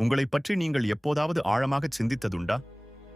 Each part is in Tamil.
உங்களைப் பற்றி நீங்கள் எப்போதாவது ஆழமாக சிந்தித்ததுண்டா?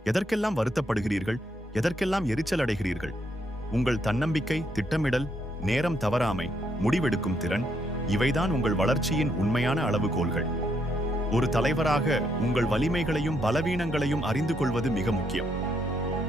எதற்கெல்லாம் வருத்தப்படுகிறீர்கள்? எதற்கெல்லாம் எரிச்சல் அடைகிறீர்கள்? உங்கள் தன்னம்பிக்கை திட்டமிடல் நேரம் தவறாமை முடிவெடுக்கும் திறன் இவைதான் உங்கள் வளர்ச்சியின் உண்மையான அளவுகோல்கள். ஒரு தலைவராக உங்கள் வலிமைகளையும் பலவீனங்களையும் அறிந்து கொள்வது மிக முக்கியம்.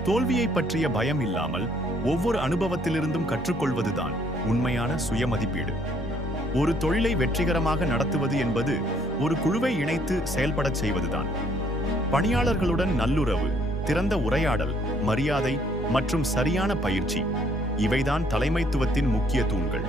தோல்வியை பற்றிய பயம் இல்லாமல் ஒவ்வொரு அனுபவத்திலிருந்தும் கற்றுக்கொள்வதுதான் உண்மையான சுயமதிப்பீடு. ஒரு தொழிலை வெற்றிகரமாக நடத்துவது என்பது ஒரு குழுவை இணைத்து செயல்படச் செய்வதுதான். பணியாளர்களுடன் நல்லுறவு திறந்த உரையாடல் மரியாதை மற்றும் சரியான பயிற்சி இவைதான் தலைமைத்துவத்தின் முக்கிய தூண்கள்.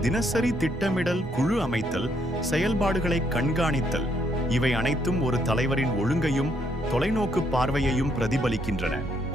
தினசரி திட்டமிடல் குழு அமைத்தல் செயல்பாடுகளை கண்காணித்தல் இவை அனைத்தும் ஒரு தலைவரின் ஒழுங்கையும் தொலைநோக்கு பார்வையையும் பிரதிபலிக்கின்றன.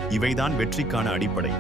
இவைதான் வெற்றிக்கான அடிப்படை.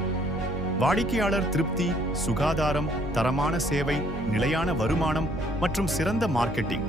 வாடிக்கையாளர் திருப்தி சுகாதாரம் தரமான சேவை நிலையான வருமானம் மற்றும் சிறந்த மார்க்கெட்டிங்.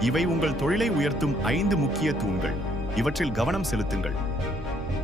இவை உங்கள் தொழிலை உயர்த்தும் ஐந்து முக்கிய தூண்கள். இவற்றில் கவனம் செலுத்துங்கள்.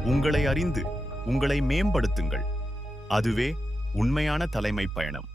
உங்களை அறிந்து உங்களை மேம்படுத்துங்கள். அதுவே உண்மையான தலைமை பயணம்.